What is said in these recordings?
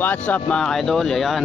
What's up mga kaidol? Ayan.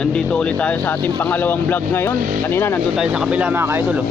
Nandito ulit tayo sa ating pangalawang vlog ngayon. Kanina nandun tayo sa kabila mga kaidol. Oh.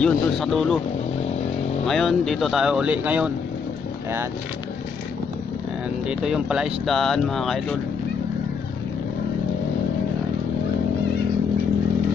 Yun dun sa dulo. Ngayon dito tayo uli ngayon. Ayan. And dito yung palaisdaan mga kaidol.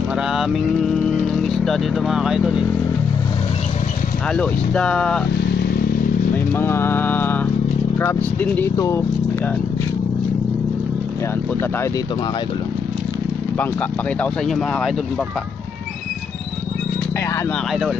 Maraming isda dito mga kaidol eh. Halo isda. May mga crabs din dito. Ayan. Punta tayo dito mga kaidol. Bangka. Pakita ko sa inyo mga kaidol yung bangka. Ayan mga kaidol.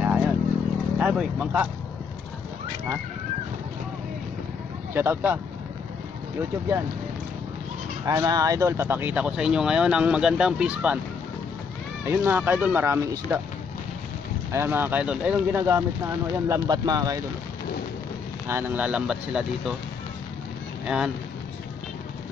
Ayan. Ayan boy, bangka. Ha? Shout out ka. YouTube yan. Ayan mga kaidol, papakita ko sa inyo ngayon ang magandang fish pond. Ayun mga kaidol, maraming isda. Ayan mga kaidol. Ayun ginagamit na ano, ayan lambat mga kaidol. Ayan, ang lalambat sila dito. Ayan.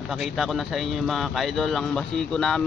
Napakita ko na sa inyo mga kaidol ang basiko na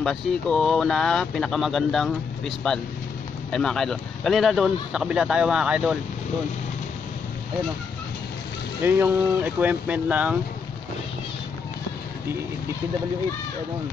basiko na pinakamagandang fish pond. Ayan mga kaidol. Kanina doon sa kabila tayo mga kaidol. Doon. Ayun oh. Yun yung equipment ng D- DPWH. Ayun.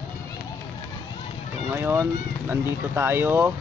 So ngayon, nandito tayo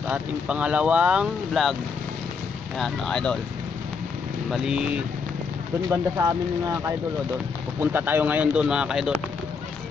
sa ating pangalawang vlog. Ayan mga idol. Bali, doon banda sa amin mga kaidol o doon. Pupunta tayo ngayon doon mga kaidol.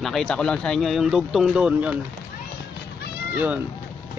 Nakita ko lang sa inyo yung dugtong doon, yun. Yun.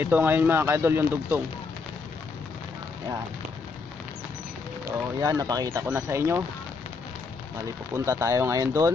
Ito ngayon mga kaidol yung dugtong. Yan. So, yan napakita ko na sa inyo. Bali pupunta tayo ngayon doon.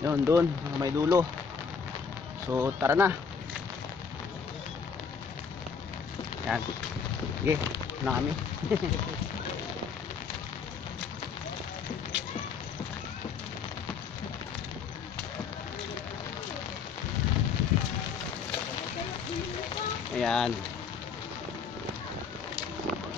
Yun doon, may dulo. So, tara na. Yan. Sige, na kami. Ayan.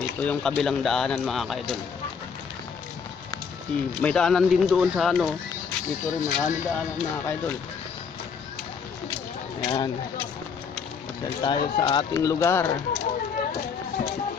Dito yung kabilang daanan mga kaidol. Si, may daanan din doon sa ano. Dito rin marami daanan mga kaidol. Ayan. Pasal tayo sa ating lugar.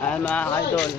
Ayan mga kaidol.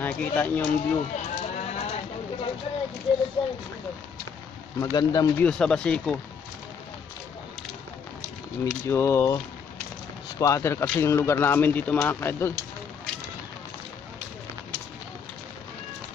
Nakikita niyo yung view. Magandang view sa Basico. Medyo squatter kasi yung lugar namin dito mga kaidol.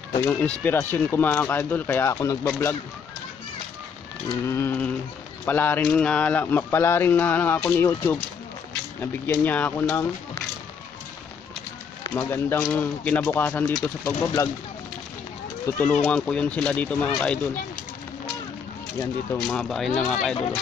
Ito yung inspirasyon ko mga kaidol kaya ako nagbablog. Mm, palarin nga lang, palarin nga lang ako ni YouTube. Nabigyan niya ako ng magandang kinabukasan dito sa pagbablog. Tutulungan ko yun sila dito mga kaidol. Yan dito mga bahay na mga kaidol.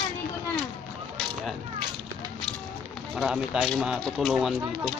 Marami tayong matutulungan dito.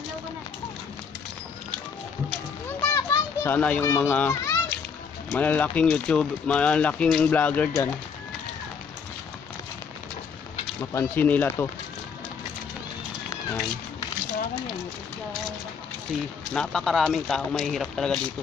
Sana yung mga malalaking YouTube, malalaking vlogger dyan, mapansin nila to. Yan. Kasi napakaraming tao mahihirap talaga dito.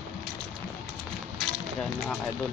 Yan mga kaidol.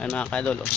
Yan mga kaidol. Oh.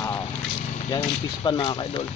Ah, yan yung pispan mga kaidol. Yan.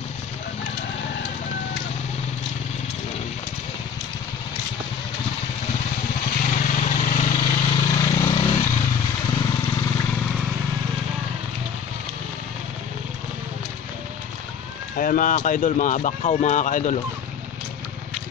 Ayan mga kaidol, mga bakaw mga kaidol. Oh.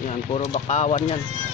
Yan, puro bakawan yan.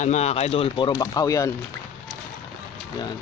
Ayan mga kaidol, puro bakaw yan. Yan.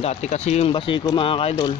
Dati kasi yung basiko mga kaidol.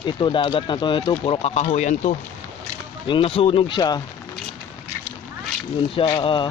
Ito dagat na to ito, puro kakahoyan to. Yung nasunog siya, yun siya ah,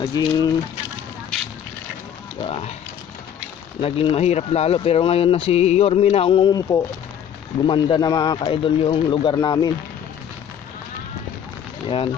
naging ah, naging mahirap lalo pero ngayon na si Yormi na ang umumpo gumanda na mga kaidol yung lugar namin yan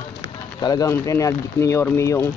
talagang pinadik ni Yormi yung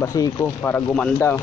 basiko para gumanda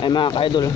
ay mga kaidol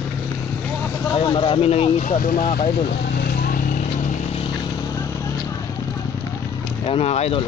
ayun marami nangingisa doon mga kaidol Ayan mga ka-idol.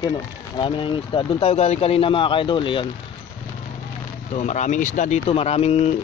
Yun oh, marami nang isda. Doon tayo galing kanina mga ka-idol. Ayan. So maraming isda dito, maraming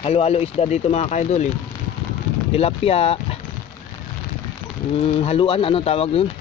halo-halo isda dito mga ka-idol eh. Tilapia. Mm, haluan, ano tawag nun?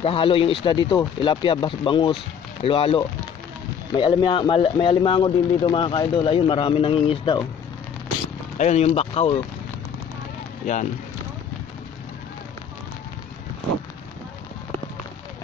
Kahalo yung isda dito. Tilapia, bangus, halo-halo. May alimya, may alimango din dito mga ka-idol. Ayun, marami nang isda oh. Ayun yung bakaw oh. Yan.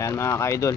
Ayan mga ka-idol.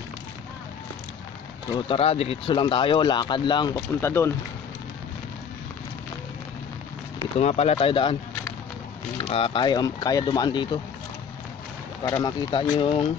So tara, diretso lang tayo, lakad lang papunta doon. Dito nga pala tayo daan. Ah, kaya, kaya dumaan dito. Para makita nyo yung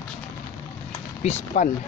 pispan.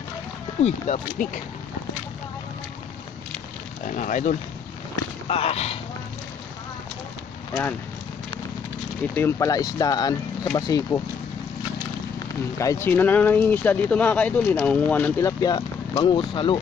Uy, laputik. Ayan mga ka-idol. Ah. Ayan. Ito yung pala isdaan sa Basiko. Hmm, kahit sino na nangingisda dito mga ka-idol, eh, nangunguha ng tilapia, bangus, halo.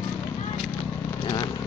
Ayan.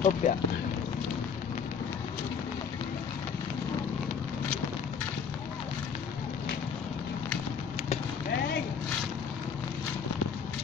Stop ya.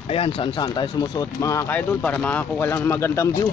Ayan, saan saan tayo sumusuot mga ka-idol para makakuha lang ng magandang view.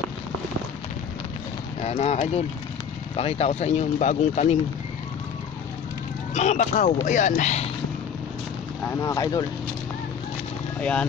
Ayan mga ka-idol. Pakita ko sa inyo yung bagong tanim. Mga bakaw, ayan. Ayan mga ka-idol. Ayan.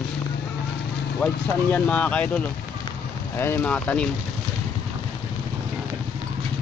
White sun yan mga ka-idol. oh. Ayan yung mga tanim.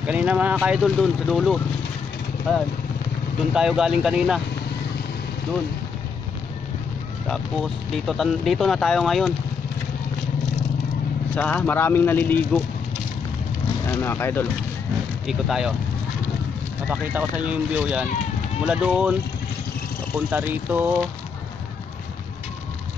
Kanina mga ka-idol dun sa dulo. Ayan. Dun tayo galing kanina. Dun. Tapos dito dito na tayo ngayon. Sa maraming naliligo. Ayan mga ka-idol. Ikot tayo. Papakita ko sa inyo yung view yan. Mula doon papunta rito.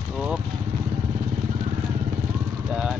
So, yan.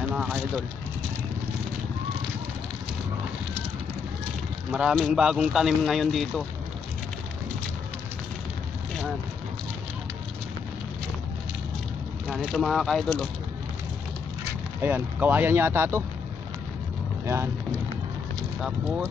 Ayan mga ka-idol. Maraming bagong tanim ngayon dito. Yan. Yan ito mga ka-idol oh. Ayan, kawayan yata to. Ayan. Tapos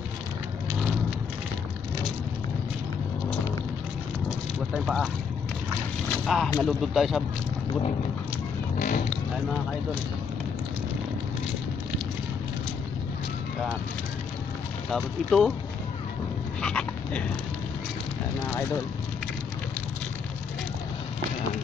Basta yung paa. Ah, naludod tayo sa butik. Ayan mga ka-idol. Yan. Tapos ito. Ayan mga ka-idol. Ayan.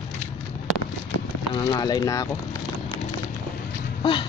Nangangalay na ako. Ah.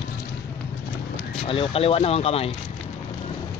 Kaliw kaliwa naman kamay.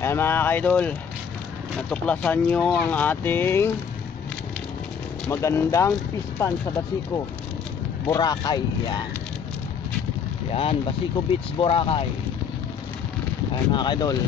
Ayan mga ka-idol. Natuklasan nyo ang ating magandang pispan sa Basiko. Boracay. Yan. Yan. Basiko Beach, Boracay. Ayan mga ka-idol.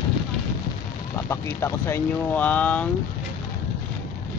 Papakita ko sa inyo ang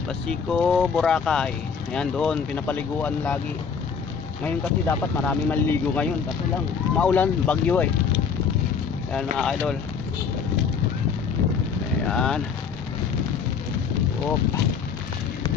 Basiko, Boracay. Ayan doon, pinapaliguan lagi. Ngayon kasi dapat maraming maliligo ngayon kasi lang maulan, bagyo eh. Ayan mga idol. Ayan. Op.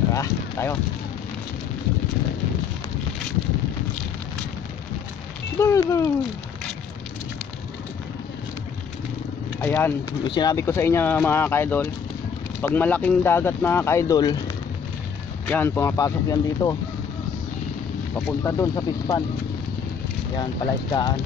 Tara, tayo. Ayan, yung sinabi ko sa inyo mga ka-idol. Pag malaking dagat mga ka-idol, yan, pumapasok yan dito. Papunta doon sa pispan. Yan palaisdaan.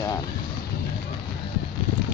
Yan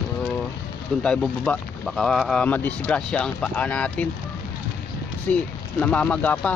so doon tayo bubaba. Baka uh, madisgrasya ang paa natin. Kasi namamaga pa.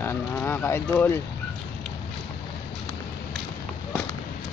Yan mga ka-idol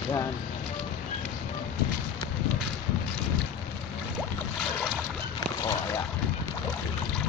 yan oh ayan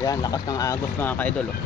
yan, lakas ng agos mga ka-idol. Oh.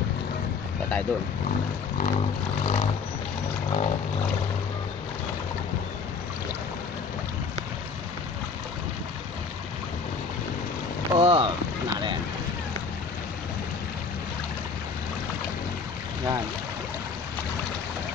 Kaya tayo doon. Oh, narin. Yan.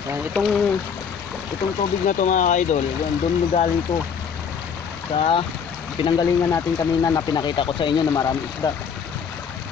Yan, itong itong tubig na to mga yan, doon galing to sa pinanggalingan natin kanina na pinakita ko sa inyo na maraming isda.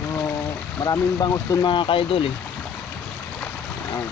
So, maraming bangos dun mga kaidol eh. Ayan.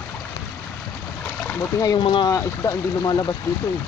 Buti nga yung mga isda hindi lumalabas dito eh.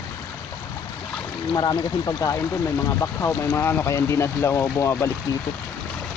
Marami kasing pagkain dun, may mga bakhaw, may mga ano, kaya hindi na sila bumabalik dito.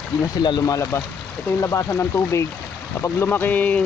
Hindi na sila lumalabas. Ito yung labasan ng tubig. Kapag lumaki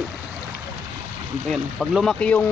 Ayan, pag lumaki yung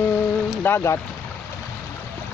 dagat,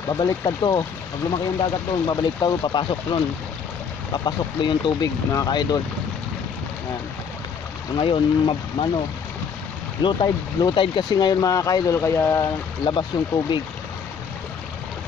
babaliktad to. Pag lumaki yung dagat doon, babaliktad to, papasok doon. Papasok doon yung tubig, mga ka-idol. Ayan. Ngayon, ano, low tide, low tide kasi ngayon mga ka-idol, kaya labas yung tubig.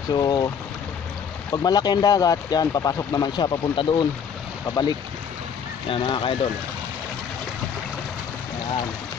So, pag malaki ang dagat, yan, papasok naman siya, papunta doon. Pabalik. Yan mga ka-idol. Ayan.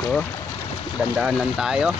So, dandaan lang tayo.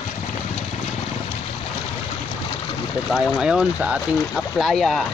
Dito tayo ngayon sa ating Aplaya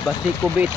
Basico Beach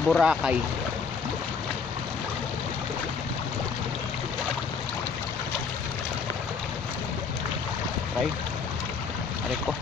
Boracay. Okay. Aray ko.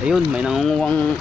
Ayun, may nangunguwang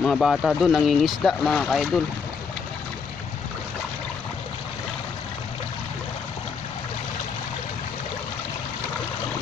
mga bata doon, nangingisda mga kaidol.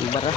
Ibara.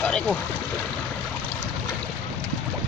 Pare ko.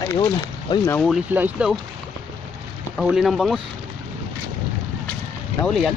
Ayun. Ay, nahuli sila isda oh. Nakahuli ng bangus. Nahuli yan?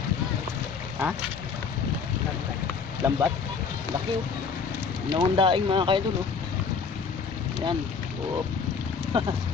Ha? Lambat? Laki oh. Naundaing mga kaidol oh. Yan. Oh.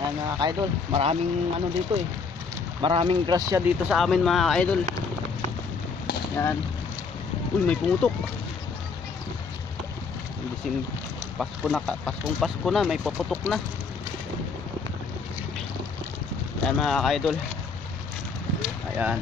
Ayan mga ka-idol, maraming ano dito eh. Maraming grasya dito sa amin mga ka-idol. Yan. Uy, may pumutok. Bising Pasko na, Paskong Pasko na, may puputok na. Yan mga ka-idol. Ayan.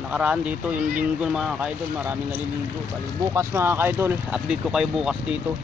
Nakaraan dito yung linggo mga ka-idol, maraming naliligo. Bukas mga ka-idol, update ko kayo bukas dito.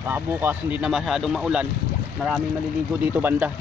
Baka bukas hindi na masyadong maulan. Maraming naliligo dito banda.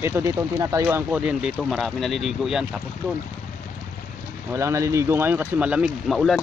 Ito dito ang tinatayuan ko din dito. Maraming naliligo yan. Tapos doon. Walang naliligo ngayon kasi malamig, maulan.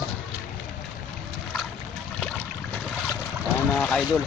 Ayan mga ka-idol.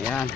Ayan.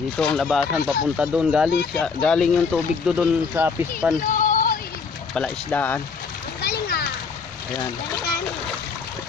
Dito ang labasan papunta doon. Galing siya, galing yung tubig do doon sa pispan, palaisdaan. Galing ah. Ayan. Galing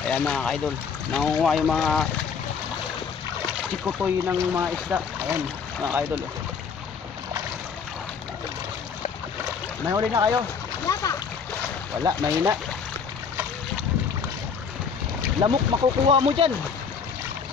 Ayan mga kaidol. Nangunguha yung mga chikotoy ng mga isda. Ayan mga kaidol. oh. May huli na kayo? Wala pa. Wala, mahina. Lamok makukuha mo dyan.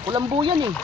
Kulambo yan eh.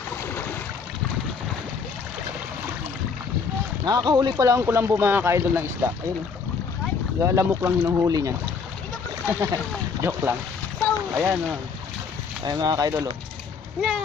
Nakakahuli pala ang kulambo mga kaidol ng isda. Ayun. oh. Lamok lang hinuhuli niyan. Joke lang. Ayan oh. Ayan mga kaidol oh. no.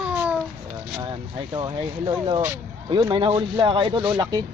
Ayan, ayan. Hi ko. Hey, hello, hello. Ayun, may nahuli sila kaidol oh, laki.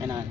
Ayan na.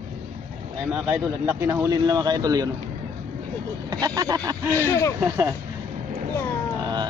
Ayan mga kaidol, ang laki na huli nila mga kaidol yun oh. no.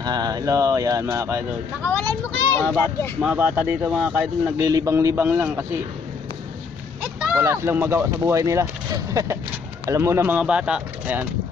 Ah, hello, ayan mga kaidol. Nakawalan mo kayo. Mga, bat mga bata dito mga kaidol naglilibang-libang lang kasi Ito. wala silang magawa sa buhay nila. Alam mo na mga bata. Ayan.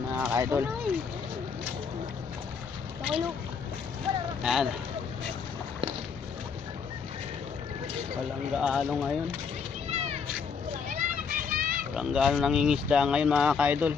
Mga kaidol. Ayan. Walang gaano ngayon. Walang gaano nangingisda ngayon mga kaidol.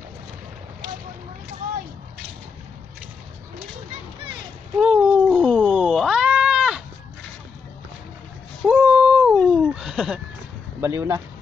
Woo! Ah! Woo! Baliw na.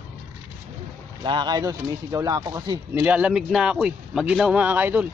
Wala kaidol, sumisigaw lang ako kasi nilalamig na ako eh. Maginaw mga kaidol.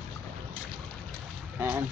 Ayan.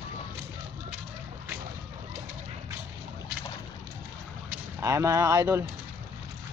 Ay mga kaidol.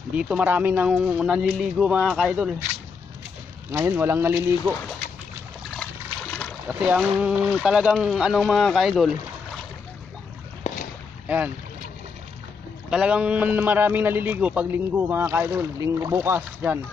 Dito maraming nang nanliligo mga kaidol. Ngayon walang naliligo. Kasi ang talagang ano mga kaidol. Ayan. talagang maraming naliligo pag linggo mga ka-idol. Linggo bukas yan.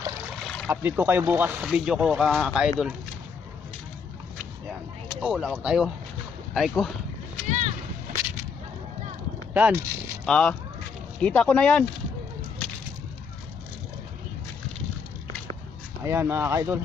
Update ko kayo bukas sa video ko ka- ka-idol. Yan. Oh, lawak tayo. Ay ko. Yan. Ah, kita ko na yan. Ayan mga ka-idol.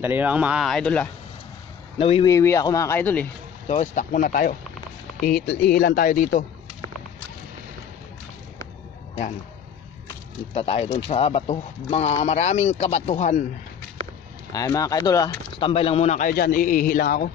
Dali lang mga ka-idol ah. Nawiwiwi ako mga ka-idol eh. So stuck muna tayo. Ihil- Ihilan tayo dito. Yan. Punta tayo dun sa bato. Mga maraming kabatuhan. Ay mga ka-idol ah. Standby lang muna kayo dyan. Iihi lang ako.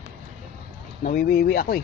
Nawiwiwi ako eh.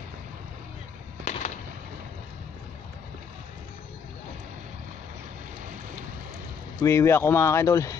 Wiwi ako mga ka-idol.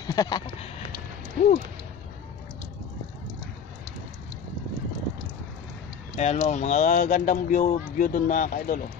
Ayan mo, mga gandang view, view dun mga ka-idol. Oh.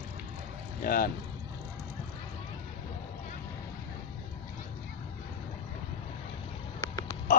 Yan.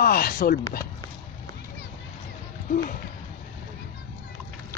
Ah, solve.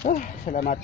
Ah, salamat.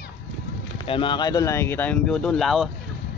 Ayan mga ka-idol, nakikita yung view dun, lao.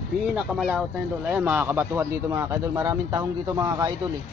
Pinakamalawot na yun doon. Ayan, mga kabatuhan dito mga ka-idol. Maraming tahong dito mga ka-idol eh.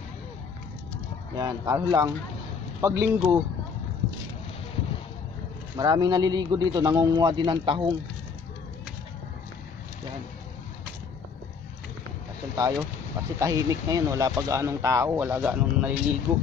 Yan, kaso lang, pag linggo, maraming naliligo dito, nangunguha din ng tahong. Yan. Kasal tayo. Kasi tahimik ngayon, wala pa gaanong tao, wala gaanong naliligo.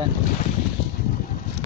Yan.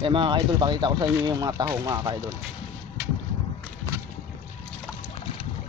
Kaya mga ka-idol, pakita ko sa inyo yung mga tahong mga ka-idol.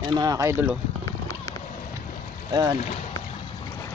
Yan mga ka-idol oh. Ayan.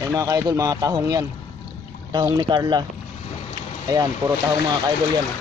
Yan mga ka-idol, mga tahong yan. Tahong ni Carla. Ayan, puro tahong mga ka-idol yan oh.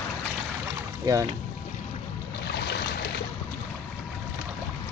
Ayan.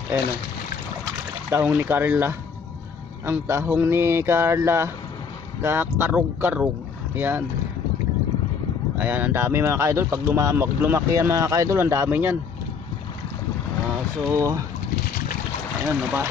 Ayan oh. Tahong ni Carla. Ang tahong ni Carla. Kakarog-karog. Ayan. Ayan, ang dami mga ka-idol. Pag luma lumaki yan mga ka-idol, ang dami niyan. Ah, so, ayan, ano ba?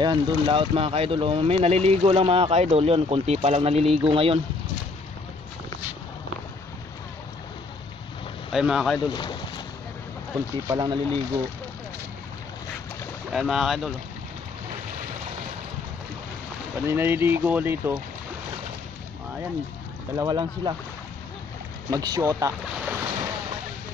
Ayan, dun laot mga ka-idol. Oh, may naliligo lang mga ka-idol. Yun, kunti pa lang naliligo ngayon. Ay mga ka-idol. oh. Kunti pa lang naliligo. Ayan mga ka-idol. oh. Pag naliligo dito, ayan, dalawa lang sila magsyota.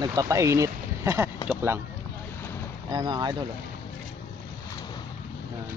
Nagpapainit. Joke lang. Ayan mga idol oh. ayan.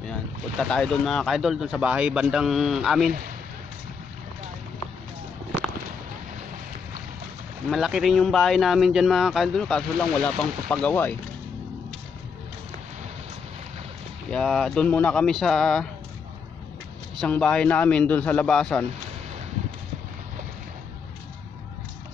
Ayan. Punta tayo doon mga idol doon sa bahay bandang amin. Malaki rin yung bahay namin dyan mga idol kaso lang wala pang papagawa eh kaya doon muna kami sa isang bahay namin doon sa labasan.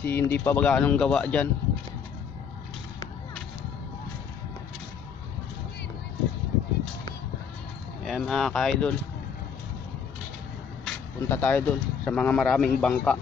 Si hindi pa baga anong gawa diyan. Ayan mga ka-idol. Punta tayo doon sa mga maraming bangka.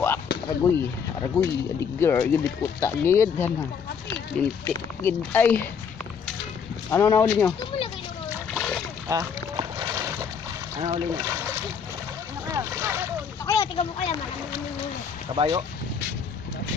Wak, aragoy, aragoy, adigger, gid ko tagid, han. Bintik gid ay. Ano na uli nyo? Ah. Ano uli nyo? Ano? Ito kaya, tiga mo kaya. Kabayo.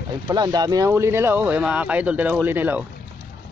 Ayun pala, ang dami na huli nila oh. Yung mga ka-idol, dala huli nila oh.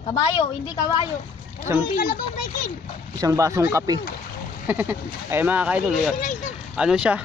Kabayo, hindi kabayo. Isang- Ay. Isang basong kape. Ay mga ka-idol, yun. Ano siya?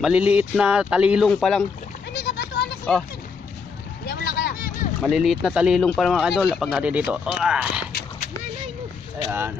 Maliliit na talilong pa lang. ano. Oh, maliliit na talilong pa lang mga idol. Pag natin dito. Oh, ah. Ayan.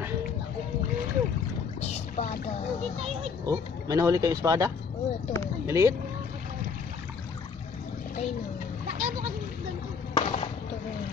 Espada. Oh, may nahuli kayo espada? Oh, ito. Maliit? Patay na.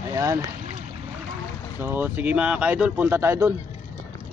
Ayan. So, sige mga ka-idol, punta tayo dun.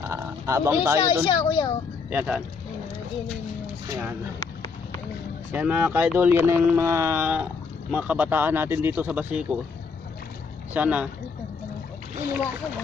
Ah, abang tayo dun. siya, kuya. oh. Ayan, saan? Ayan. Yan mga ka-idol, yan ang mga mga kabataan natin dito sa Basico. Sana Iniwasan mo.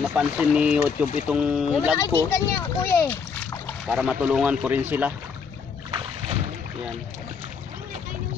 Napansin ni YouTube itong vlog ko nakikita niya, kuya eh. para matulungan ko rin sila. Yan.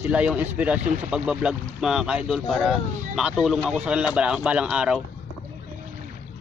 sila yung inspirasyon sa pagbablog mga ka-idol para makatulong ako sa kanila balang, balang araw.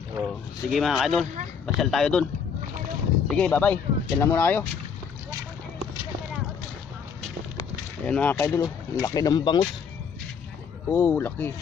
So, sige mga ka-idol, pasyal tayo dun. Sige, bye-bye. Diyan na muna kayo. Ayan mga ka-idol, oh. laki ng bangus. Oh, laki.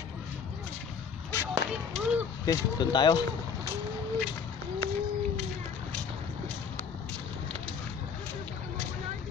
Okay, dun tayo.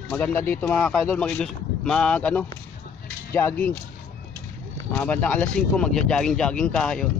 Maganda dito mga ka-idol, mag, mag ano, jogging. Mga bandang alas 5, magja-jogging-jogging ka yun.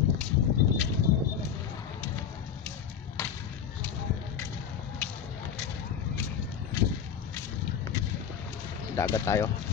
Dagat tayo.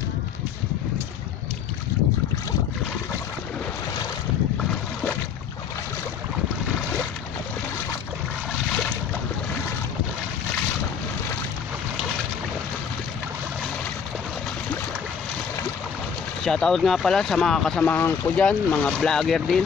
Shoutout nga pala sa mga kasamahan ko dyan, mga vlogger din.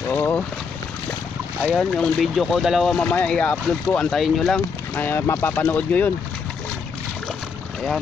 So, ayun, yung video ko dalawa mamaya i-upload ko, antayin nyo lang. Ay, mapapanood nyo yun. Ayan.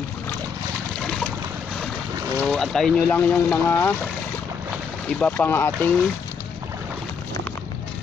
So, antayin nyo lang yung mga iba pang ating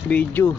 video.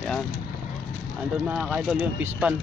Ayan. Andun mga kaidol yung pispan.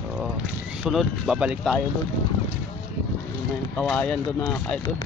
So, sunod, babalik tayo doon. Kawayan doon mga kaidol.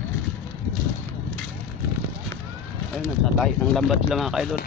Ayun, nagtatay ng lambat lang mga kaidol.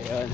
Ayun.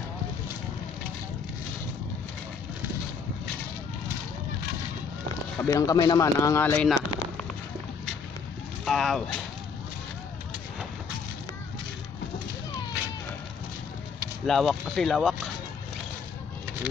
Kabilang kamay naman, nangangalay na. Aw. Lawak kasi, lawak.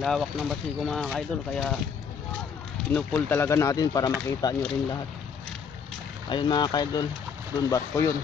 Lawak ng basiko mga kaidol, kaya pinupul talaga natin para makita nyo rin lahat. Ayun mga kaidol dun barko yun.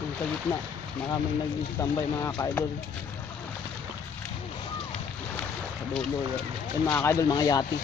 Yung sa gitna maraming nag-standby mga kaidol. Sa dulo yun. Mga kaidol mga yati.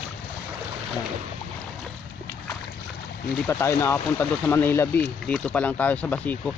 Hindi pa tayo nakapunta doon sa Manila Bay. Dito pa lang tayo sa Basico.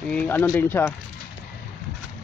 Eh, ano din siya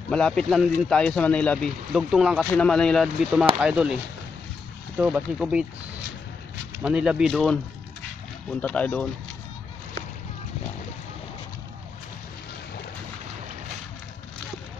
malapit lang din tayo sa Manila Bay. Dugtong lang kasi na Manila Bay ito mga idol eh. Ito Basico Beach. Manila Bay doon. Punta tayo doon. Yan.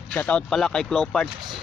shoutout pala kay Claw Parts.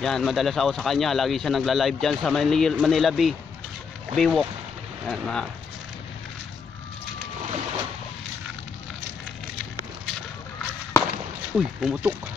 Yan madalas ako sa kanya. Lagi siya nagla live dyan sa Manila, Manila Bay. Baywalk. Yan mga uy pumutok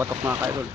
Nakapatok mga kaidol.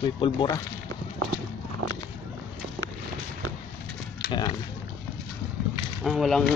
May pulbura. Ayan. Ah, walang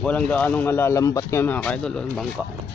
walang gaanong nalalambat ngayon mga kaidol. Walang bangka.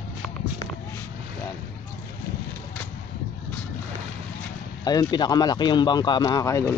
Ayun pinakamalaki yung bangka mga kaidol.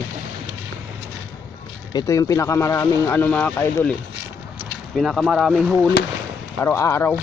Ito yung pinakamaraming ano mga kaidol eh. Pinakamaraming huli araw-araw.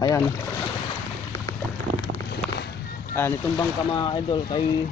Ayan. Ayan itong bangka mga kaidol kay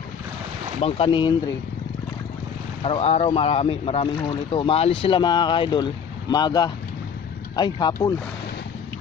bangka ni Henry. Araw-araw marami, maraming huli ito maalis sila mga kaidol. Maga. Ay hapon.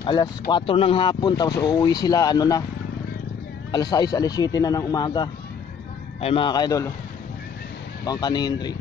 Alas 4 ng hapon tapos uuwi sila ano na alas 6, alas 7 na ng umaga. Ayun mga kaidol. Bangka ni Henry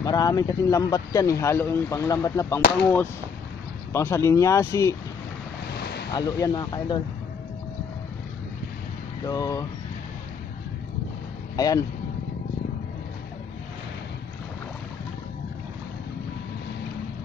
marami kasing lambat yan eh. Halo yung panglambat na pangpangus pang salinyasi. Halo yan mga kaidol. So ayan.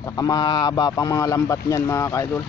Saka mahaba pang mga lambat niyan mga kaidol.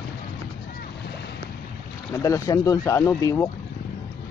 Madalas yan dun sa ano biwok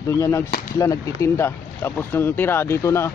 doon yan nag, sila nagtitinda. Tapos yung tira dito na.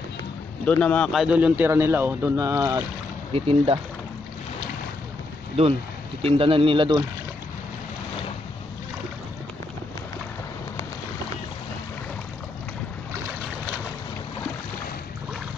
Doon na mga kaidol yung tira nila oh. Doon na titinda. Doon titinda na nila doon.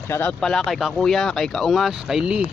Shoutout pala kay Kakuya kay Kaungas kay Lee.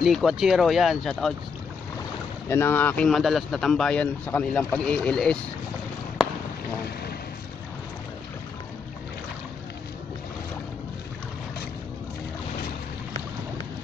Lee Quachero yan shoutout. Yan ang aking madalas na tambayan sa kanilang pag-ALS yan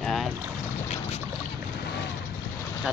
Yan.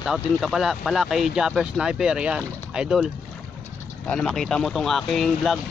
Shoutoutin ka pala, pala kay Japper Sniper. Yan, idol. Sana makita mo tong aking vlog.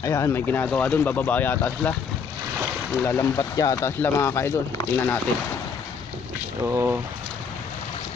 Ayan, may ginagawa dun. Bababa yata sila. Lalambat yata sila mga kaidol. Tingnan natin. So,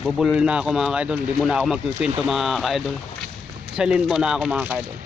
bubulol na ako mga kaidol. Hindi muna ako magkikwento mga kaidol. Silent muna ako mga kaidol.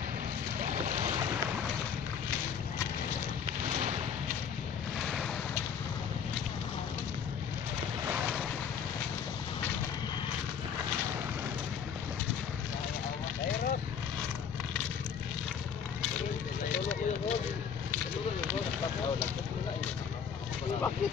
Bakit?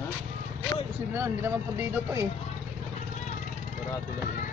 Ha? Kasi na, hindi naman pundido to eh. Sarado lang yun.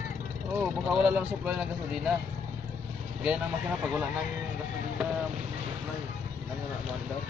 Oo, oh, baka wala lang supply ng gasolina. Gaya ng makina pag wala ng gasolina supply. Ano na, one daw.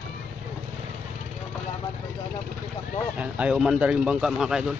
Ayaw umandar yung bangka mga kaidol.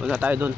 Wala tayo dun.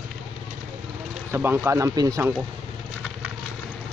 Sa bangka ng pinsang ko.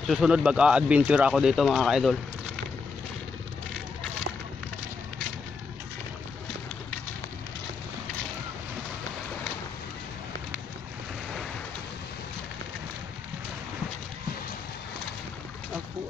Susunod bag-a-adventure ako dito mga kaidol.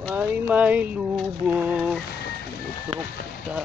Ay may lubo. Pumutok sa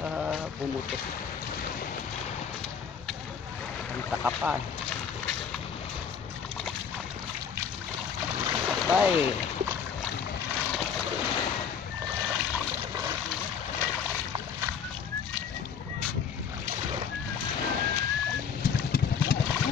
pumutok. Kanta ka pa. Patay.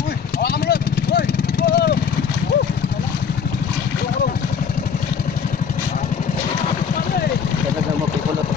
Uy! Hawakan mo lang! Uy! Whoa! Talagang mapikulot.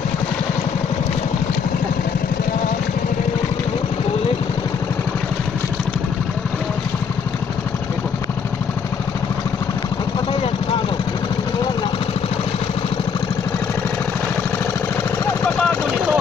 Papago nito.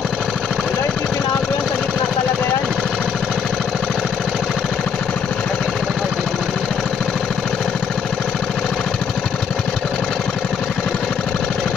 Wala hindi pinago yan sa gitna talaga yan.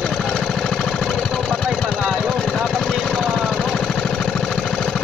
Ito patay pa nga yun. Dapat dito ano.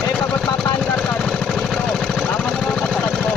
Eh pag magpapandar ka dito. Tama na mga katakad mo.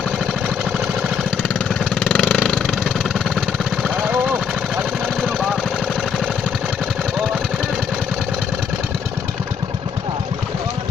Ah, oo! Ano na nyo ba? Oo,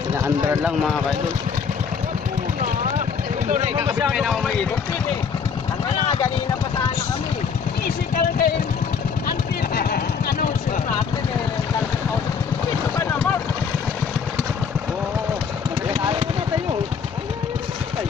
Inaandar lang mga kaidol. Ito na ikaw kasi pinakamayinot. Ang nga, ganina pa sana kami. Easy ka lang kayo. Until, ano, sure natin eh. Dito ka na, Mark. Oo. Ayaw na tayo. Ay.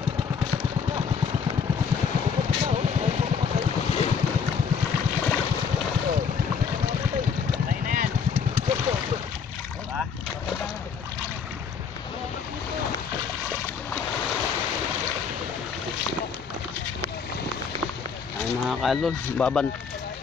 Kalol, baban.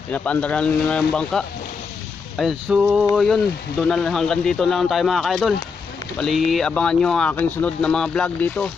Pinapaandaran nila ng bangka. Ayun, so yun, doon na hanggang dito na lang tayo mga kaidol. Bali, abangan nyo ang aking sunod na mga vlog dito.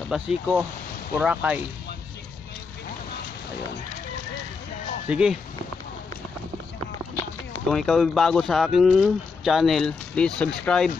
Sa Basico, Boracay. Ayun. Sige. Kung ikaw bago sa aking channel, please subscribe,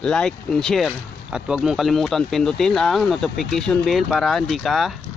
like, and share. At huwag mong kalimutan pindutin ang notification bell para hindi ka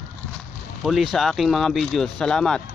huli sa aking mga videos. Salamat.